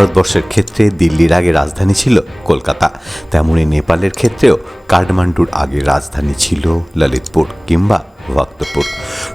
ভারতবর্ষের ক্ষেত্রে দিল্লির আগে রাজধানী ছিল কলকাতা। তেমনি নেপালের ক্ষেত্রেও কাঠমান্ডুর আগে রাজধানী ছিল ললিতপুর কিংবা ভক্তপুর।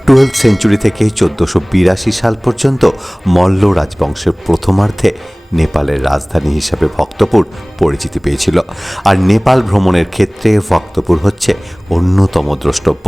টুয়েলভ সেঞ্চুরি থেকে চোদ্দোশো বিরাশি সাল পর্যন্ত মল্ল রাজবংশের প্রথমার্ধে নেপালের রাজধানী হিসাবে ভক্তপুর পরিচিতি পেয়েছিল। আর নেপাল ভ্রমণের ক্ষেত্রে ভক্তপুর হচ্ছে অন্যতম দ্রষ্টব্য।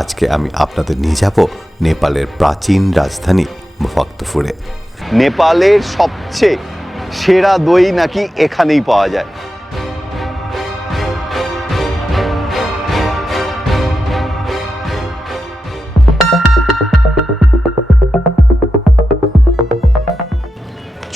আজকে আমি আপনাদের নিয়ে যাব নেপালের প্রাচীন রাজধানী ভক্তপুরে। নেপালের সবচেয়ে সেরা দই নাকি এখানেই পাওয়া যায়?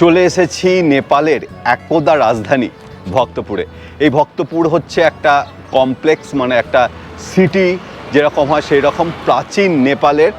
চলে এসেছি নেপালের একদা রাজধানী ভক্তপুরে। এই ভক্তপুর হচ্ছে একটা কমপ্লেক্স মানে একটা সিটি, যেরকম হয় সেই রকম প্রাচীন নেপালের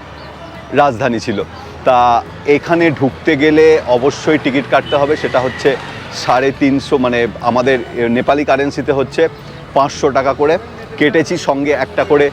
রাজধানী ছিল। তা এখানে ঢুকতে গেলে অবশ্যই টিকিট কাটতে হবে। সেটা হচ্ছে সাড়ে তিনশো মানে আমাদের নেপালি কারেন্সিতে হচ্ছে পাঁচশো টাকা করে। কেটেছি সঙ্গে একটা করে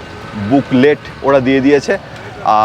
বুকলেট ওরা দিয়ে দিয়েছে।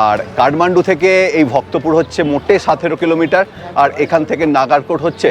আর কাঠমান্ডু থেকে এই ভক্তপুর হচ্ছে মোটে সতেরো কিলোমিটার। আর এখান থেকে নাগারকোট হচ্ছে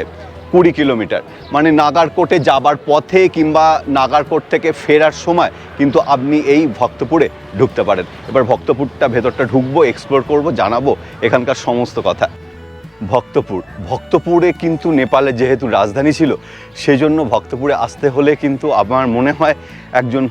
কুড়ি কিলোমিটার। মানে নাগারকোটে যাবার পথে কিংবা নাগারকোট থেকে ফেরার সময় কিন্তু আপনি এই ভক্তপুরে ঢুকতে পারেন। এবার ভক্তপুরটা ভেতরটা ঢুকবো এক্সপ্লোর করব জানাব এখানকার সমস্ত কথা। ভক্তপুর। ভক্তপুরে কিন্তু নেপালের যেহেতু রাজধানী ছিল সেই জন্য ভক্তপুরে আসতে হলে কিন্তু আমার মনে হয় একজন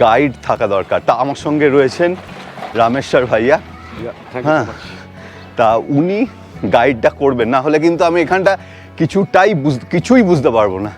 গাইড থাকা দরকার। তা আমার সঙ্গে রয়েছেন রামেশ্বর ভাইয়া। হ্যাঁ। তা উনি গাইডটা করবেন। না হলে কিন্তু আমি এখানটা কিছুটাই কিছুই বুঝতে পারব না।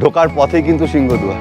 ঢোকার পথে কিন্তু সিংহদুয়ার।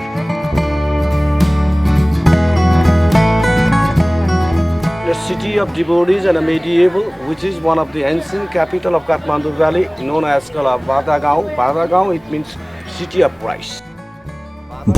City of devotees and medieval which is one of the ancient capital of Kathmandu valley known as call of Badgaon Badgaon it means city of price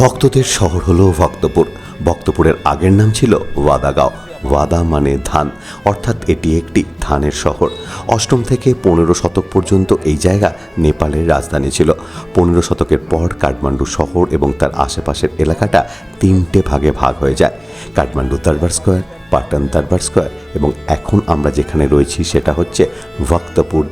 ভক্তদের শহর হলো ভক্তপুর। ভক্তপুরের আগের নাম ছিল ওয়াদাগাঁও। ওয়াদা মানে ধান, অর্থাৎ এটি একটি ধানের শহর। অষ্টম থেকে পনেরো শতক পর্যন্ত এই জায়গা নেপালের রাজধানী ছিল। পনেরো শতকের পর কাঠমান্ডু শহর এবং তার আশেপাশের এলাকাটা তিনটে ভাগে ভাগ হয়ে যায়। কাঠমান্ডু দরবার স্কোয়ার, পাটন দরবার স্কোয়ার এবং এখন আমরা যেখানে রয়েছি সেটা হচ্ছে ভক্তপুর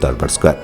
দরবার স্কোয়ার।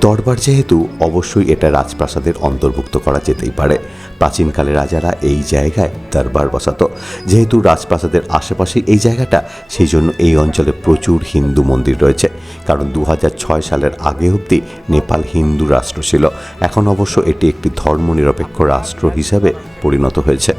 দরবার যেহেতু অবশ্যই এটা রাজপ্রাসাদের অন্তর্ভুক্ত করা যেতেই পারে। প্রাচীনকালে রাজারা এই জায়গায় দরবার বসাতো। যেহেতু রাজপ্রাসাদের আশেপাশে এই জায়গাটা, সেই জন্য এই অঞ্চলে প্রচুর হিন্দু মন্দির রয়েছে। কারণ দু হাজার ছয় সালের আগে অবধি নেপাল হিন্দু রাষ্ট্র ছিল। এখন অবশ্য এটি একটি ধর্মনিরপেক্ষ রাষ্ট্র হিসাবে পরিণত হয়েছে।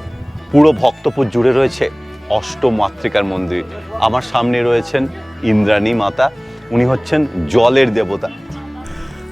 পুরো ভক্তপুর জুড়ে রয়েছে। অষ্টমাতৃকার মন্দির। আমার সামনে রয়েছেন ইন্দ্রাণী মাতা। উনি হচ্ছেন জলের দেবতা।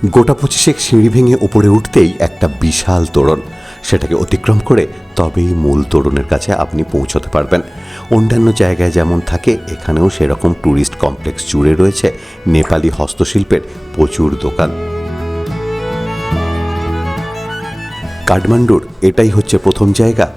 গোটা পঁচিশেক সিঁড়ি ভেঙে উপরে উঠতেই একটা বিশাল তোরণ। সেটাকে অতিক্রম করে তবেই মূল তোরণের কাছে আপনি পৌঁছতে পারবেন। অন্যান্য জায়গায় যেমন থাকে, এখানেও সেরকম ট্যুরিস্ট কমপ্লেক্স জুড়ে রয়েছে নেপালি হস্তশিল্পের প্রচুর দোকান। কাঠমান্ডুর এটাই হচ্ছে প্রথম জায়গা।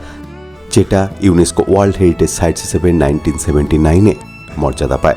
যেটা ইউনেস্কো ওয়ার্ল্ড হেরিটেজ সাইটস হিসেবে নাইনটিন সেভেন্টি নাইনে মর্যাদা পায়।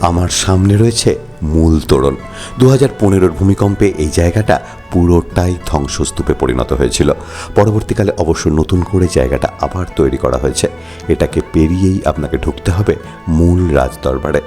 আমার সামনে রয়েছে মূল তোরণ। দু হাজার পনেরোর ভূমিকম্পে এই জায়গাটা পুরোটাই ধ্বংসস্তূপে পরিণত হয়েছিল। পরবর্তীকালে অবশ্য নতুন করে জায়গাটা আবার তৈরি করা হয়েছে। এটাকে পেরিয়েই আপনাকে ঢুকতে হবে মূল রাজদরবারে।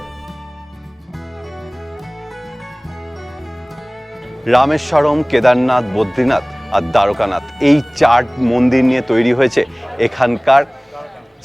রামেশ্বরম কেদারনাথ বদ্রীনাথ আর দ্বারকানাথ। এই চার মন্দির নিয়ে তৈরি হয়েছে এখানকার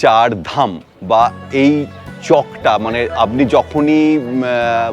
চার ধাম বা এই চকটা। মানে আপনি যখনই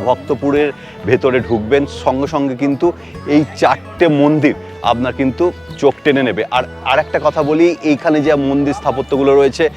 ভক্তপুরের ভেতরে ঢুকবেন, সঙ্গে সঙ্গে কিন্তু এই চারটে মন্দির আপনার কিন্তু চোখ টেনে নেবে। আর আরেকটা কথা বলি, এইখানে যে মন্দির স্থাপত্যগুলো রয়েছে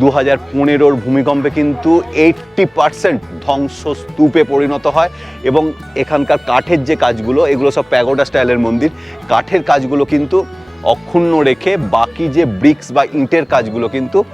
দু হাজার পনেরোর ভূমিকম্পে কিন্তু এইট্টি পার্সেন্ট ধ্বংসস্তূপে পরিণত হয় এবং এখানকার কাঠের যে কাজগুলো, এগুলো সব প্যাগোডা স্টাইলের মন্দির। কাঠের কাজগুলো কিন্তু অক্ষুণ্ণ রেখে বাকি যে ব্রিক্স বা ইঁটের কাজগুলো কিন্তু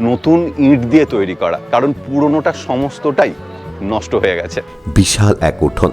নতুন ইঁট দিয়ে তৈরি করা। কারণ পুরনোটা সমস্তটাই নষ্ট হয়ে গেছে। বিশাল এক উঠোন।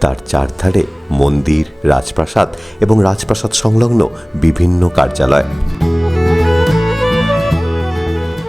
তার চারধারে মন্দির, রাজপ্রাসাদ এবং রাজপ্রাসাদ সংলগ্ন বিভিন্ন কার্যালয়।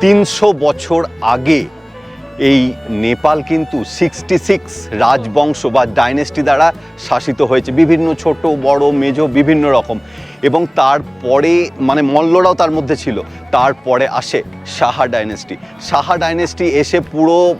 তিনশো বছর আগে এই নেপাল কিন্তু সিক্সটি সিক্স রাজবংশ বা ডাইনেস্টি দ্বারা শাসিত হয়েছে। বিভিন্ন ছোট, বড়, মেজ, বিভিন্ন রকম। এবং তারপরে মানে মল্লরাও তার মধ্যে ছিল। তারপরে আসে সাহা ডাইনেস্টি। সাহা ডাইনেস্টি এসে পুরো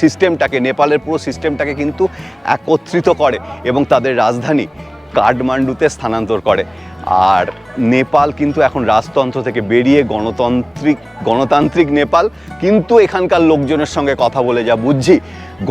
সিস্টেমটাকে, নেপালের পুরো সিস্টেমটাকে কিন্তু একত্রিত করে এবং তাদের রাজধানী কাঠমান্ডুতে স্থানান্তর করে। আর নেপাল কিন্তু এখন রাজতন্ত্র থেকে বেরিয়ে গণতান্ত্রিক গণতান্ত্রিক নেপাল। কিন্তু এখানকার লোকজনের সঙ্গে কথা বলে যা বুঝছি,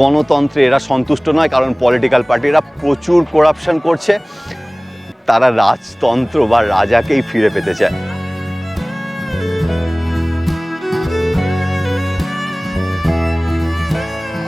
গণতন্ত্রে এরা সন্তুষ্ট নয় কারণ পলিটিক্যাল পার্টিরা প্রচুর করাপশন করছে। তারা রাজতন্ত্র বা রাজাকেই ফিরে পেতে চায়।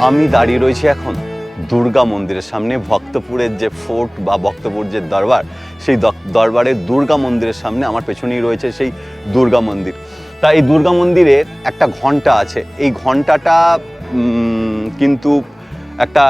আমি দাঁড়িয়ে রয়েছি এখন দুর্গা মন্দিরের সামনে, ভক্তপুরের যে ফোর্ট বা ভক্তপুর যে দরবার, সেই দরবারের দুর্গা মন্দিরের সামনে আমার পেছনেই রয়েছে সেই দুর্গা মন্দির। তা এই দুর্গা মন্দিরের একটা ঘণ্টা আছে। এই ঘন্টাটা কিন্তু একটা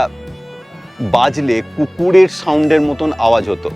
বাজলে কুকুরের সাউন্ডের মতন আওয়াজ হতো।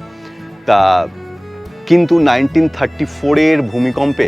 তা কিন্তু নাইনটিন থার্টি ফোরের ভূমিকম্পে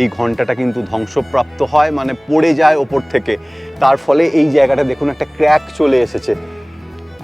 এই ঘন্টাটা কিন্তু ধ্বংসপ্রাপ্ত হয় মানে পড়ে যায় ওপর থেকে। তার ফলে এই জায়গাটা দেখুন, একটা ক্র্যাক চলে এসেছে।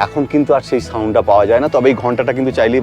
এখন কিন্তু আর সেই সাউন্ডটা পাওয়া যায় না, তবে এই ঘন্টাটা কিন্তু চাইলেই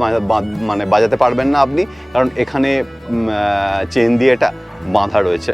মানে বাজাতে পারবেন না আপনি, কারণ এখানে চেন দিয়ে এটা বাঁধা রয়েছে।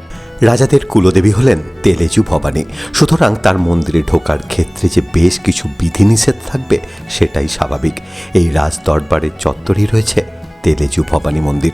রাজাদের কুলদেবী হলেন তেলেজু ভবানী। সুতরাং তার মন্দিরে ঢোকার ক্ষেত্রে যে বেশ কিছু বিধিনিষেধ থাকবে, সেটাই স্বাভাবিক। এই রাজ দরবারের চত্বরেই রয়েছে তেলেজু ভবানী মন্দির।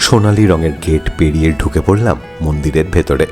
সোনালি রঙের গেট পেরিয়ে ঢুকে পড়লাম মন্দিরের ভেতরে।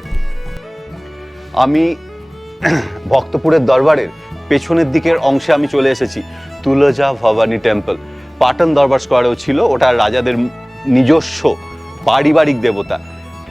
আমি ভক্তপুরের দরবারের পেছনের দিকের অংশে আমি চলে এসেছি, তুলজা ভবানী টেম্পল। পাটন দরবার স্কোয়ারেও ছিল, ওটা রাজাদের নিজস্ব পারিবারিক দেবতা।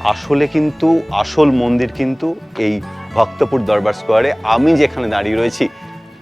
আসলে কিন্তু, আসল মন্দির কিন্তু এই ভক্তপুর দরবার স্কোয়ারে। আমি যেখানে দাঁড়িয়ে রয়েছি,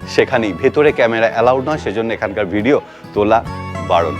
সেখানেই। ভেতরে ক্যামেরা অ্যালাউড নয়, সেজন্য এখানকার ভিডিও তোলা বারণ।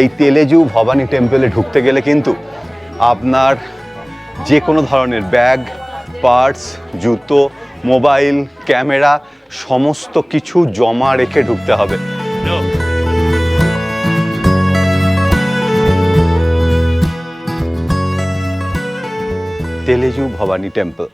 এই তেলেজু ভবানী টেম্পলে ঢুকতে গেলে কিন্তু আপনার যে কোনো ধরনের ব্যাগ পার্স জুতো, মোবাইল, ক্যামেরা, সমস্ত কিছু জমা রেখে ঢুকতে হবে। তেলেজু ভবানী টেম্পল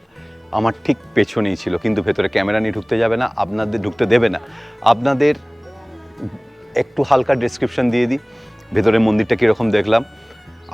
আমার ঠিক পেছনেই ছিল, কিন্তু ভেতরে ক্যামেরা নিয়ে ঢুকতে যাবে না, আপনাদের ঢুকতে দেবে না। আপনাদের একটু হালকা ডেসক্রিপশন দিয়ে দিই। ভেতরের মন্দিরটা কীরকম দেখলাম?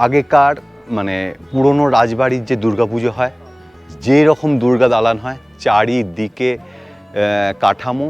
আগেকার মানে পুরনো রাজবাড়ির যে দুর্গাপুজো হয় যে রকম দুর্গা দালান হয়, চারিদিকে কাঠামো,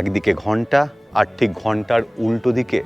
একদিকে ঘণ্টা আর ঠিক ঘণ্টার উল্টো দিকে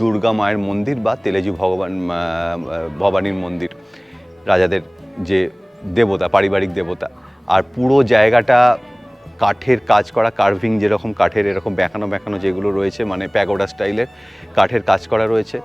দুর্গা মায়ের মন্দির বা তেলেজু ভগবান ভবানীর মন্দির, রাজাদের যে দেবতা, পারিবারিক দেবতা। আর পুরো জায়গাটা কাঠের কাজ করা কার্ভিং যেরকম কাঠের, এরকম বেঁকানো বেঁকানো যেগুলো রয়েছে মানে প্যাগোডা স্টাইলের কাঠের কাজ করা রয়েছে।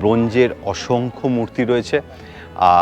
ব্রোঞ্জের অসংখ্য মূর্তি রয়েছে।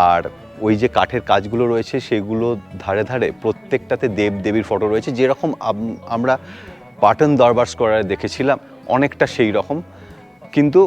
আর ওই যে কাঠের কাজগুলো রয়েছে, সেগুলো ধারে ধারে প্রত্যেকটাতে দেব দেবীর ফটো রয়েছে। যেরকম আমরা পাটন দরবার স্কোয়ারে দেখেছিলাম, অনেকটা সেই রকম। কিন্তু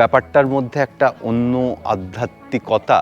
ব্যাপারটার মধ্যে একটা অন্য আধ্যাত্মিকতা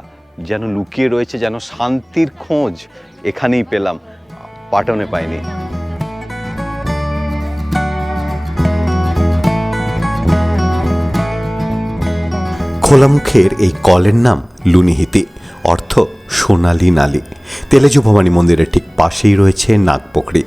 যেন লুকিয়ে রয়েছে, যেন শান্তির খোঁজ এখানেই পেলাম। পাটনে পাইনি। খোলামুখের এই কলের নাম লুনিহিতি, অর্থ সোনালী নালী। তেলেজু ভবানী মন্দিরের ঠিক পাশেই রয়েছে নাগপোখরি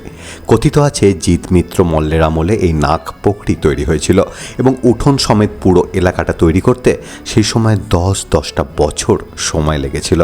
কথিত আছে জিৎ মিত্র মল্লের আমলে এই নাগপোখরি তৈরি হয়েছিল এবং উঠোন সমেত পুরো এলাকাটা তৈরি করতে সেই সময় দশ দশটা বছর সময় লেগেছিল।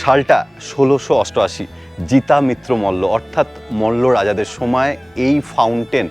সালটা ষোলোশো অষ্টআশি, জিতা মিত্র মল্ল, অর্থাৎ মল্ল রাজাদের সময় এই ফাউন্টেন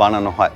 বানানো হয়।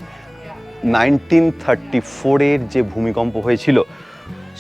নাইনটিন থার্টি ফোরের যে ভূমিকম্প হয়েছিল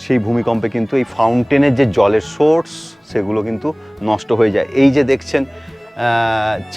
সেই ভূমিকম্পে কিন্তু এই ফাউন্টেনের যে জলের সোর্স সেগুলো কিন্তু নষ্ট হয়ে যায়। এই যে দেখছেন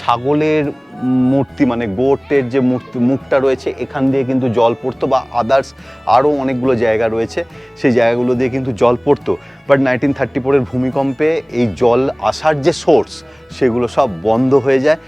ছাগলের মূর্তি মানে গোটের যে মূর্তি, মুখটা রয়েছে, এখান দিয়ে কিন্তু জল পড়তো বা আদার্স আরও অনেকগুলো জায়গা রয়েছে, সেই জায়গাগুলো দিয়ে কিন্তু জল পড়তো। বাট নাইনটিন থার্টি ফোরের ভূমিকম্পে এই জল আসার যে সোর্স সেগুলো সব বন্ধ হয়ে যায়।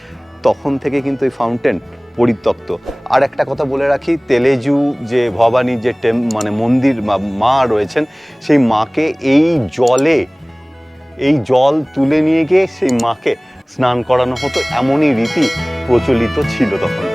তখন থেকে কিন্তু এই ফাউন্টেন পরিত্যক্ত। আর একটা কথা বলে রাখি, তেলেজু যে ভবানী যে টেম মানে মন্দির বা মা রয়েছেন, সেই মাকে এই জলে, এই জল তুলে নিয়ে গিয়ে সেই মাকে স্নান করানো হতো। এমনই রীতি প্রচলিত ছিল তখন।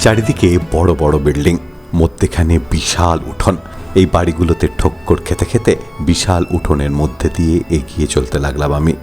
চারিদিকে বড় বড় বিল্ডিং, মধ্যেখানে বিশাল উঠোন। এই বাড়িগুলোতে ঠক্কর খেতে খেতে বিশাল উঠোনের মধ্যে দিয়ে এগিয়ে চলতে লাগলাম আমি।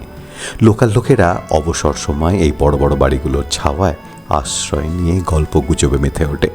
লোকাল লোকেরা অবসর সময় এই বড় বড় বাড়িগুলোর ছাওয়ায় আশ্রয় নিয়ে গল্প গুজবে মেতে ওঠে।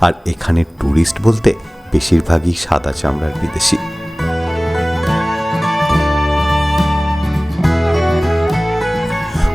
আর এখানে ট্যুরিস্ট বলতে বেশিরভাগই সাদা চামড়ার বিদেশি।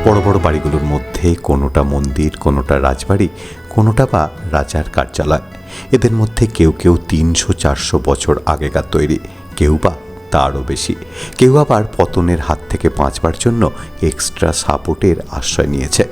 বড় বড় বাড়িগুলোর মধ্যে কোনোটা মন্দির, কোনোটা রাজবাড়ি, কোনোটা বা রাজার কার্যালয়। এদের মধ্যে কেউ কেউ তিনশো চারশো বছর আগেকার তৈরি, কেউ বা তারও বেশি। কেউ আবার পতনের হাত থেকে বাঁচবার জন্য এক্সট্রা সাপোর্টের আশ্রয় নিয়েছে।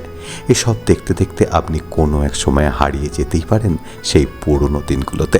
এসব দেখতে দেখতে আপনি কোনো এক সময় হারিয়ে যেতেই পারেন সেই পুরনো দিনগুলোতে।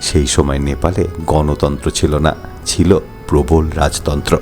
সেই সময় নেপালে গণতন্ত্র ছিল না, ছিল প্রবল রাজতন্ত্র।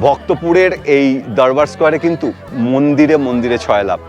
ভক্তপুরের এই দরবার স্কোয়ারে কিন্তু মন্দিরে মন্দিরে ছয় লাভ।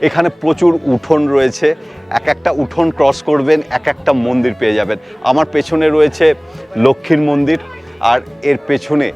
এখানে প্রচুর উঠোন রয়েছে, এক একটা উঠোন ক্রস করবেন, এক একটা মন্দির পেয়ে যাবেন। আমার পেছনে রয়েছে লক্ষ্মীর মন্দির আর এর পেছনে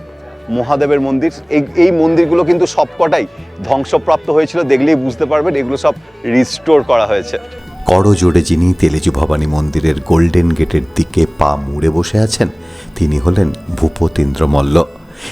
মহাদেবের মন্দির এই এই মন্দিরগুলো কিন্তু সবকটাই ধ্বংসপ্রাপ্ত হয়েছিল দেখলেই বুঝতে পারবেন এগুলো সব রিস্টোর করা হয়েছে। করজোড়ে যিনি তেলেজু ভবানী মন্দিরের গোল্ডেন গেটের দিকে পা মুড়ে বসে আছেন তিনি হলেন ভূপতীন্দ্র মল্ল।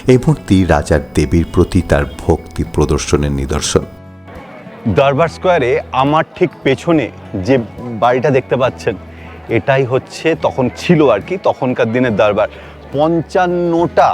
এই মূর্তি রাজার দেবীর প্রতি তার ভক্তি প্রদর্শনের নিদর্শন। দরবার স্কোয়ারে আমার ঠিক পেছনে যে বাড়িটা দেখতে পাচ্ছেন এটাই হচ্ছে তখন ছিল আর কি তখনকার দিনের দরবার। পঞ্চান্নটা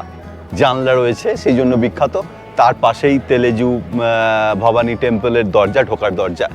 জানলা রয়েছে, সেই জন্য বিখ্যাত। তার পাশেই তেলেজু ভবানী টেম্পলের দরজা, ঢোকার দরজা।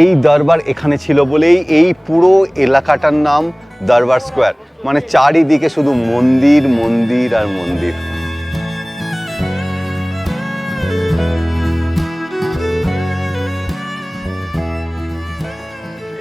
এই দরবার এখানে ছিল বলেই এই পুরো এলাকাটার নাম দরবার স্কোয়ার। মানে চারিদিকে শুধু মন্দির মন্দির আর মন্দির।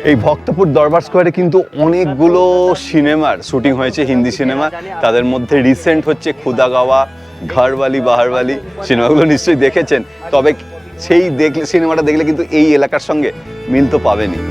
এই ভক্তপুর দরবার স্কোয়ারে কিন্তু অনেকগুলো সিনেমার শুটিং হয়েছে, হিন্দি সিনেমা। তাদের মধ্যে রিসেন্ট হচ্ছে খুদাগাওয়া ঘরওয়ালি, বাহারওয়ালি সিনেমাগুলো নিশ্চয়ই দেখেছেন। তবে সেই দেখলে, সিনেমাটা দেখলে কিন্তু এই এলাকার সঙ্গে মিল তো পাবেনই।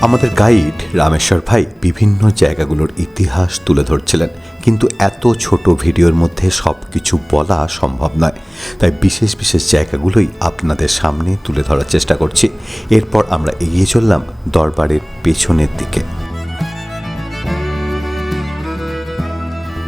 আমাদের গাইড রামেশ্বর ভাই বিভিন্ন জায়গাগুলোর ইতিহাস তুলে ধরছিলেন। কিন্তু এত ছোট ভিডিওর মধ্যে সব কিছু বলা সম্ভব নয়। তাই বিশেষ বিশেষ জায়গাগুলোই আপনাদের সামনে তুলে ধরার চেষ্টা করছি। এরপর আমরা এগিয়ে চললাম দরবারের পেছনের দিকে।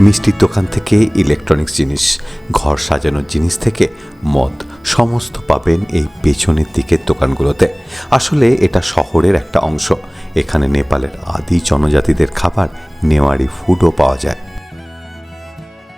মিষ্টির দোকান থেকে ইলেকট্রনিক্স জিনিস, ঘর সাজানোর জিনিস থেকে মদ, সমস্ত পাবেন এই পেছনের দিকের দোকানগুলোতে। আসলে এটা শহরের একটা অংশ। এখানে নেপালের আদি জনজাতিদের খাবার, নেওয়ারি ফুডও পাওয়া যায়।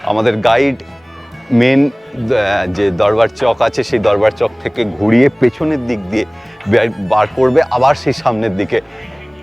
আমাদের গাইড মেন যে দরবার চক আছে, সেই দরবার চক থেকে ঘুরিয়ে পেছনের দিক দিয়ে বের- করবে, আবার সেই সামনের দিকে।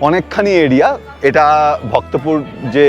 অনেকখানি এরিয়া এটা ভক্তপুর যে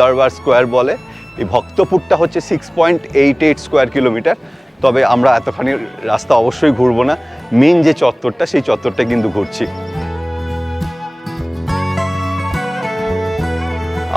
দরবার স্কোয়ার বলে এই ভক্তপুরটা হচ্ছে six point eight eight square kilometer তবে আমরা এতখানি রাস্তা অবশ্যই ঘুরবো না। মেন যে চত্বরটা সেই চত্বরটা কিন্তু ঘুরছি।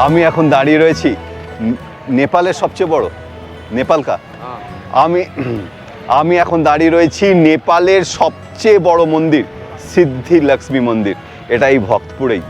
আমি এখন দাঁড়িয়ে রয়েছি নেপালের সবচেয়ে বড়। নেপাল কা? আমি আমি এখন দাঁড়িয়ে রয়েছি নেপালের সবচেয়ে বড় মন্দির সিদ্ধি লক্ষ্মী মন্দির। এটা এই ভক্তপুরেই।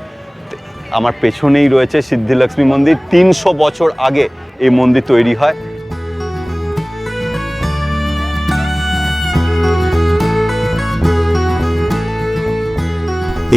আমার পেছনেই রয়েছে সিদ্ধিলক্ষ্মী মন্দির। তিনশো বছর আগে এই মন্দির তৈরি হয়।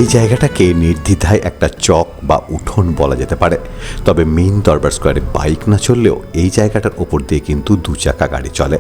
এই জায়গাটাকে নির্দ্বিধায় একটা চক বা উঠোন বলা যেতে পারে। তবে মেইন দরবার স্কোয়ারে বাইক না চললেও এই জায়গাটার ওপর দিয়ে কিন্তু দু চাকা গাড়ি চলে।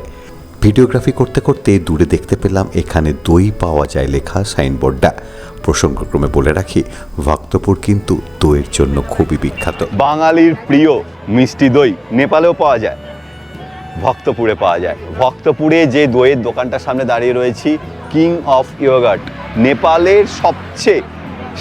ভিডিওগ্রাফি করতে করতে দূরে দেখতে পেলাম, এখানে দই পাওয়া যায় লেখা সাইনবোর্ডটা। প্রসঙ্গক্রমে বলে রাখি, ভক্তপুর কিন্তু দইয়ের জন্য খুবই বিখ্যাত। বাঙালির প্রিয় মিষ্টি দই নেপালেও পাওয়া যায়, ভক্তপুরে পাওয়া যায়। ভক্তপুরে যে দইয়ের দোকানটার সামনে দাঁড়িয়ে রয়েছি কিং অফ ইয়োগার্ট নেপালের সবচেয়ে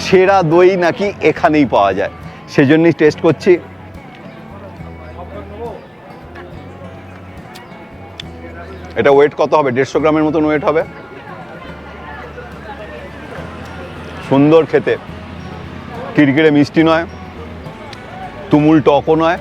সেরা দই নাকি এখানেই পাওয়া যায়। সেজন্যই টেস্ট করছি। এটা ওয়েট কত হবে? দেড়শো গ্রামের মতন ওয়েট হবে? সুন্দর খেতে। কিরকিরে মিষ্টি নয়, তুমুল টকও নয়,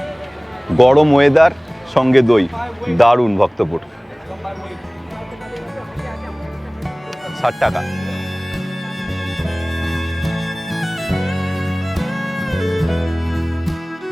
গরম ওয়েদার সঙ্গে দই। দারুণ ভক্তপুর। ষাট টাকা।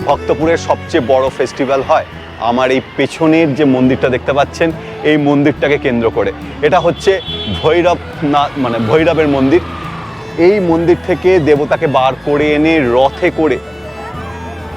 ভক্তপুরের সবচেয়ে বড় ফেস্টিভ্যাল হয় আমার এই পেছনের যে মন্দিরটা দেখতে পাচ্ছেন, এই মন্দিরটাকে কেন্দ্র করে। এটা হচ্ছে ভৈরব না মানে ভৈরবের মন্দির। এই মন্দির থেকে দেবতাকে বার করে এনে রথে করে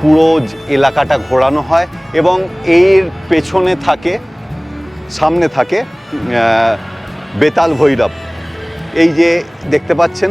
পুরো এলাকাটা ঘোরানো হয় এবং এর পেছনে থাকে, সামনে থাকে বেতাল ভৈরব। এই যে দেখতে পাচ্ছেন,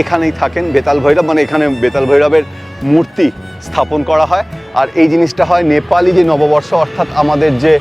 এখানেই থাকেন বেতাল ভৈরব মানে এখানে বেতাল ভৈরবের মূর্তি স্থাপন করা হয়। আর এই জিনিসটা হয় নেপালি যে নববর্ষ, অর্থাৎ আমাদের যে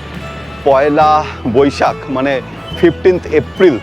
পয়লা বৈশাখ মানে ফিফটিন্থ এপ্রিল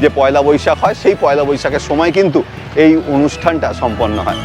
যে পয়লা বৈশাখ হয়, সেই পয়লা বৈশাখের সময় কিন্তু এই অনুষ্ঠানটা সম্পন্ন হয়।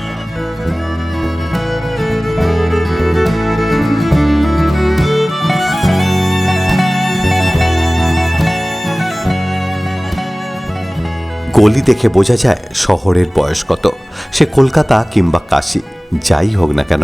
গলি দেখে বোঝা যায় শহরের বয়স কত। সে কলকাতা কিংবা কাশি, যাই হোক না কেন,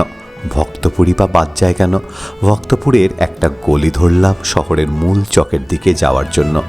ভক্তপুরী বা বাদ যায় কেন, ভক্তপুরের একটা গলি ধরলাম শহরের মূল চকের দিকে যাওয়ার জন্য।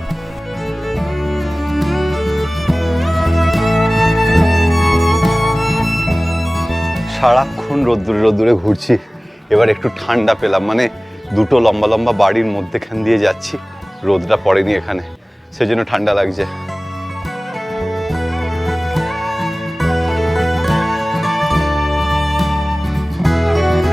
সারাক্ষণ রোদ্দুরে রোদ্দুরে ঘুরছি। এবার একটু ঠান্ডা পেলাম মানে দুটো লম্বা লম্বা বাড়ির মধ্যেখান দিয়ে যাচ্ছি, রোদটা পড়েনি এখানে, সেজন্য ঠান্ডা লাগছে।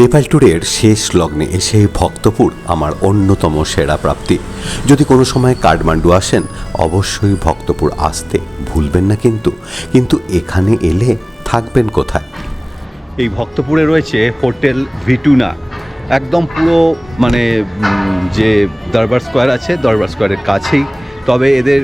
নেপাল ট্যুরের শেষ লগ্নে এসে ভক্তপুর আমার অন্যতম সেরা প্রাপ্তি। যদি কোনো সময় কাঠমান্ডু আসেন, অবশ্যই ভক্তপুর আসতে ভুলবেন না কিন্তু কিন্তু এখানে এলে থাকবেন কোথায়? এই ভক্তপুরে রয়েছে হোটেল ভিটুনা। একদম পুরো মানে যে দরবার স্কোয়ার আছে, দরবার স্কোয়ারের কাছেই। তবে এদের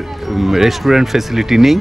রেস্টুরেন্ট ফেসিলিটি নেই,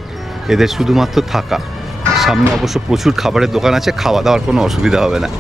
এদের শুধুমাত্র থাকা। সামনে অবশ্য প্রচুর খাবারের দোকান আছে, খাওয়া দাওয়ার কোনো অসুবিধা হবে না।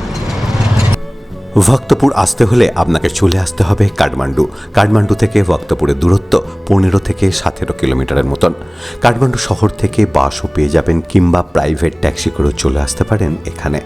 ভক্তপুর আসতে হলে আপনাকে চলে আসতে হবে কাঠমান্ডু। কাঠমান্ডু থেকে ভক্তপুরের দূরত্ব পনেরো থেকে সতেরো কিলোমিটারের মতন। কাঠমান্ডু শহর থেকে বাসও পেয়ে যাবেন কিংবা প্রাইভেট ট্যাক্সি করেও চলে আসতে পারেন এখানে।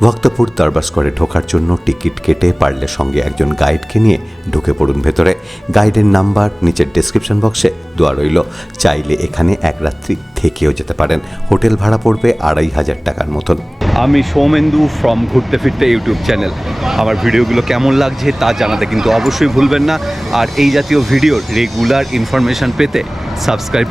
ভক্তপুর দরবার ঢোকার জন্য টিকিট কেটে পারলে সঙ্গে একজন গাইডকে নিয়ে ঢুকে পড়ুন ভেতরে। গাইডের নাম্বার নিচের ডেসক্রিপশন বক্সে দেওয়া রইল। চাইলে এখানে এক রাত্রি থেকেও যেতে পারেন। হোটেল ভাড়া পড়বে আড়াই হাজার টাকার মতন। আমি সৌমেন্দু ফ্রম ঘুরতে ফিরতে ইউটিউব চ্যানেল আমার ভিডিওগুলো কেমন লাগছে তা জানাতে কিন্তু অবশ্যই ভুলবেন না। আর এই জাতীয় ভিডিওর রেগুলার ইনফরমেশন পেতে সাবস্ক্রাইব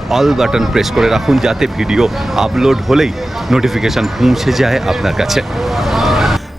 অল বাটন প্রেস করে রাখুন যাতে ভিডিও আপলোড হলেই নোটিফিকেশান পৌঁছে যায় আপনার কাছে।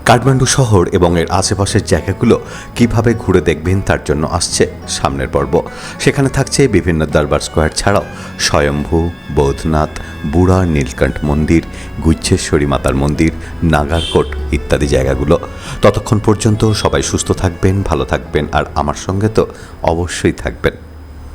কাঠমান্ডু শহর এবং এর আশেপাশের জায়গাগুলো কীভাবে ঘুরে দেখবেন তার জন্য আসছে সামনের পর্ব। সেখানে থাকছে বিভিন্ন দরবার স্কোয়ার ছাড়াও স্বয়ম্ভু বৌদ্ধনাথ বুড়া, নীলকণ্ঠ মন্দির গুচ্ছেশ্বরী মাতার মন্দির, নাগারকোট ইত্যাদি জায়গাগুলো। ততক্ষণ পর্যন্ত সবাই সুস্থ থাকবেন, ভালো থাকবেন, আর আমার সঙ্গে তো অবশ্যই থাকবেন।